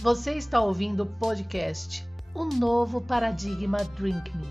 Você está ouvindo o podcast O Novo Paradigma Drink Me.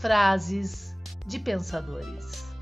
Frases de pensadores.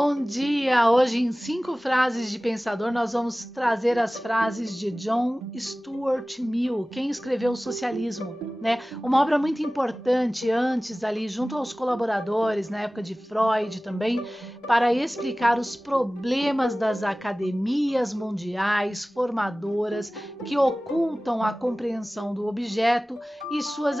Dia! Hoje, em cinco frases de pensador, nós vamos trazer as frases de John Stuart Mill, quem escreveu o Socialismo, né? Uma obra muito importante antes ali, junto aos colaboradores, na época de Freud também, para explicar os problemas das academias mundiais formadoras que ocultam a compreensão do objeto e suas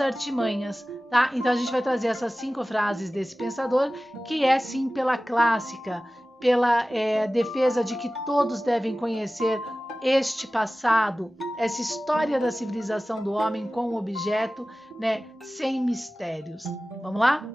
artimanhas Tá? Então a gente vai trazer essas cinco frases desse pensador, que é sim pela clássica, pela é, defesa de que todos devem conhecer este passado, essa história da civilização do homem com objeto, né, sem mistérios. Vamos lá?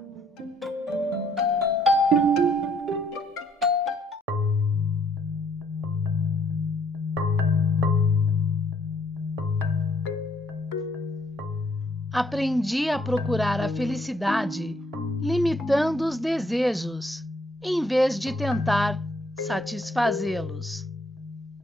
aprendi a procurar a felicidade limitando os desejos, em vez de tentar satisfazê-los.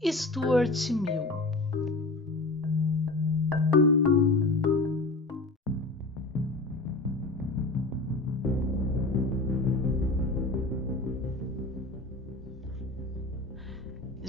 Stuart Mill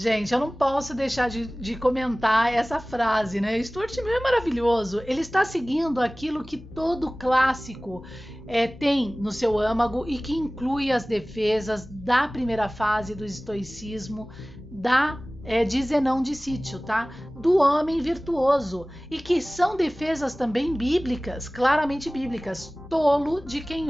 Gente, eu não posso deixar de, de, comentar essa frase, né? Stuart Mill é maravilhoso. Ele está seguindo aquilo que todo clássico é, tem no seu âmago e que inclui as defesas da primeira fase do estoicismo, da é, de Zenão de Sítio, tá? Do homem virtuoso e que são defesas também bíblicas, claramente bíblicas. Tolo de quem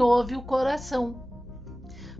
ouve o coração.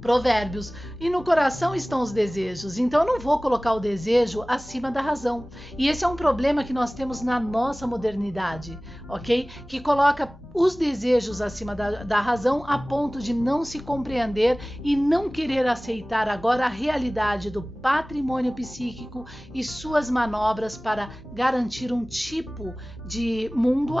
Provérbios. E no coração estão os desejos. Então eu não vou colocar o desejo acima da razão. E esse é um problema que nós temos na nossa modernidade, ok? Que coloca os desejos acima da, da razão a ponto de não se compreender e não querer aceitar agora a realidade do patrimônio psíquico e suas manobras para garantir um tipo de mundo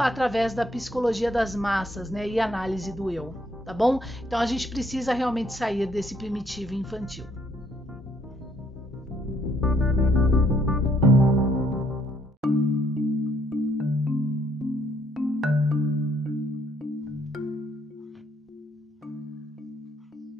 através da psicologia das massas né, e análise do eu tá bom? Então a gente precisa realmente sair desse primitivo infantil.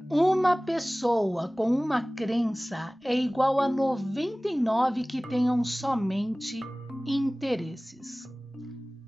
Uma pessoa com uma crença é igual a 99 que tenham somente interesses.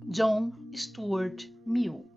John Stuart Mill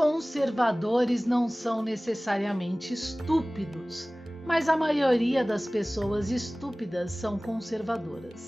Conservadores não são necessariamente estúpidos, mas a maioria das pessoas estúpidas são conservadoras.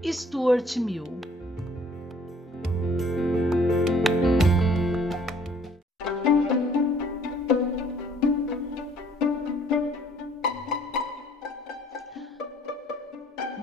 Stuart Mill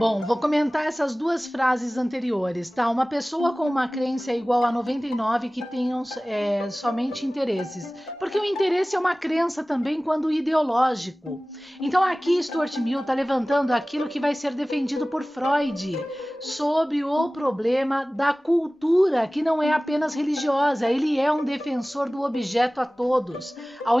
Bom, vou comentar essas duas frases anteriores, tá? Uma pessoa com uma crença é igual a 99 que tenham é, somente interesses. Porque o interesse é uma crença também quando ideológico. Então aqui Stuart Mill está levantando aquilo que vai ser defendido por Freud sobre o problema da cultura, que não é apenas religiosa, ele é um defensor do objeto a todos, ao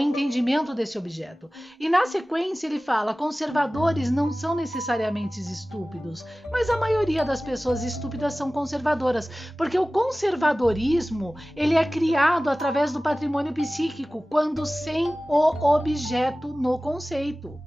entendimento desse objeto. E na sequência ele fala: conservadores não são necessariamente estúpidos estúpidos, mas a maioria das pessoas estúpidas são conservadoras, porque o conservadorismo ele é criado através do patrimônio psíquico, quando sem o objeto no conceito.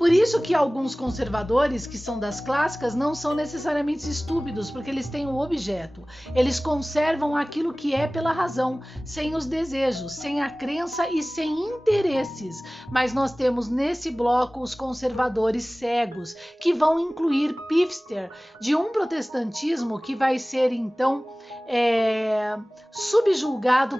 Por isso que alguns conservadores, que são das clássicas, não são necessariamente estúpidos, porque eles têm o objeto. Eles conservam aquilo que é pela razão, sem os desejos, sem a crença e sem interesses. Mas nós temos nesse bloco os conservadores cegos, que vão incluir Pifster, de um protestantismo que vai ser então é, subjulgado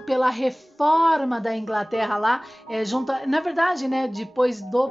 pela reforma da Inglaterra lá, é, junto, na verdade, né, depois do,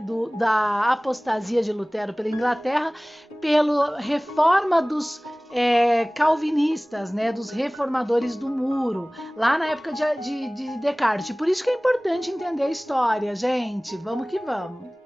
do, da apostasia de Lutero pela Inglaterra, pela reforma dos é, calvinistas, né, dos reformadores do muro, lá na época de, de, de Descartes. Por isso que é importante entender a história, gente. Vamos que vamos.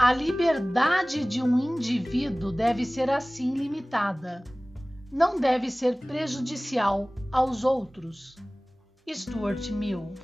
A liberdade de um indivíduo deve ser assim limitada. Não deve ser prejudicial aos outros. Stuart Mill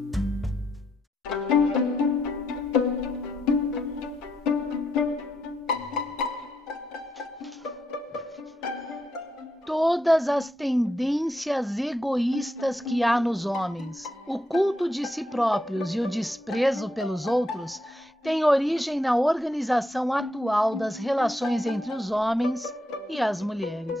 todas as tendências egoístas que há nos homens, o culto de si próprios e o desprezo pelos outros têm origem na organização atual das relações entre os homens e as mulheres.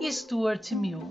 Stuart Mill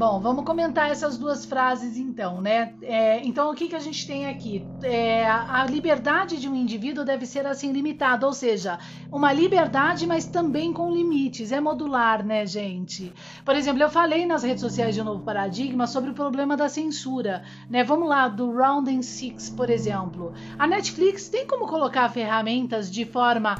Bom, vamos comentar essas duas frases então, né? É, então, o que, que a gente tem aqui? É, a liberdade de um indivíduo deve ser assim limitada, ou seja, uma liberdade, mas também com limites. É modular, né, gente? Por exemplo, eu falei nas redes sociais de um novo paradigma sobre o problema da censura, né? Vamos lá, do Rounding Six, por exemplo. A Netflix tem como colocar ferramentas de forma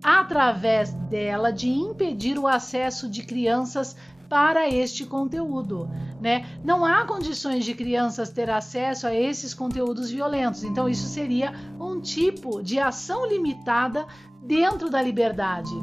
através dela de impedir o acesso de crianças para este conteúdo, né? Não há condições de crianças ter acesso a esses conteúdos violentos. Então isso seria um tipo de ação limitada dentro da liberdade.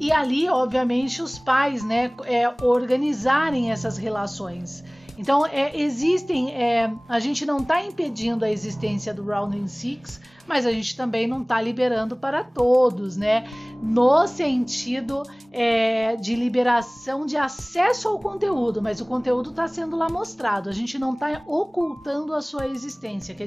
E ali, obviamente, os pais, né, é, organizarem essas relações. Então, é, existem. É, a gente não está impedindo a existência do Rounding Six, mas a gente também não está liberando para todos, né? No sentido é, de liberação de acesso ao conteúdo, mas o conteúdo está sendo lá mostrado, a gente não está ocultando a sua existência, que é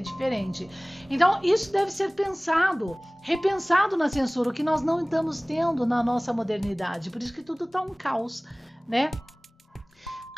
diferente. Então, isso deve ser pensado, repensado na censura, o que nós não estamos tendo na nossa modernidade, por isso que tudo está um caos, né?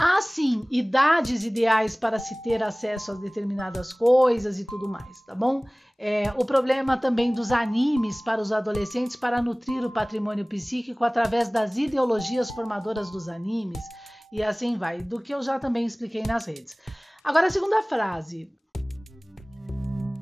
Há sim idades ideais para se ter acesso a determinadas coisas e tudo mais, tá bom? É, o problema também dos animes para os adolescentes para nutrir o patrimônio psíquico através das ideologias formadoras dos animes e assim vai, do que eu já também expliquei nas redes. Agora a segunda frase.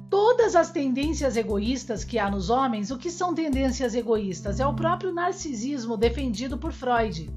Todas as tendências egoístas que há nos homens, o que são tendências egoístas? É o próprio narcisismo defendido por Freud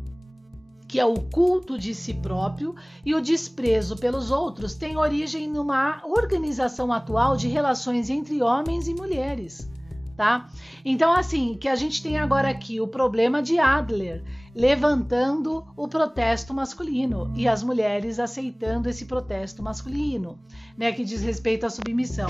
que é o culto de si próprio e o desprezo pelos outros, tem origem numa organização atual de relações entre homens e mulheres. Tá? Então, assim, que a gente tem agora aqui o problema de Adler levantando o protesto masculino e as mulheres aceitando esse protesto masculino, né, que diz respeito à submissão.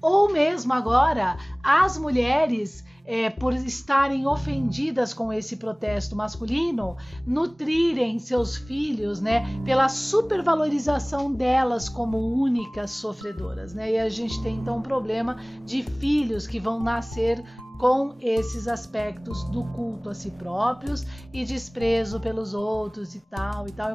Ou mesmo agora, as mulheres é, por estarem ofendidas com esse protesto masculino, nutrirem seus filhos, né, pela supervalorização delas como únicas sofredoras, né? E a gente tem então um problema de filhos que vão nascer com esses aspectos do culto a si próprios e desprezo pelos outros e tal e tal, e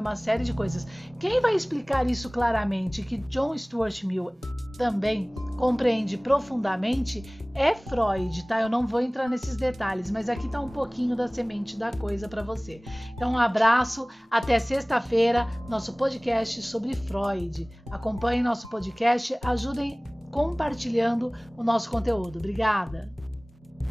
uma série de coisas. Quem vai explicar isso claramente, que John Stuart Mill também compreende profundamente é Freud, tá? Eu não vou entrar nesses detalhes, mas aqui tá um pouquinho da semente da coisa para você. Então, um abraço, até sexta-feira, nosso podcast sobre Freud. Acompanhem nosso podcast, ajudem compartilhando o nosso conteúdo. Obrigada.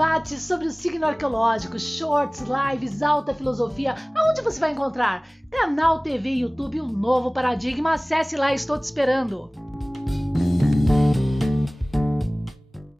Debates sobre o signo arqueológico, shorts, lives, alta filosofia. Aonde você vai encontrar? Canal TV, YouTube, um novo paradigma. Acesse lá, estou te esperando.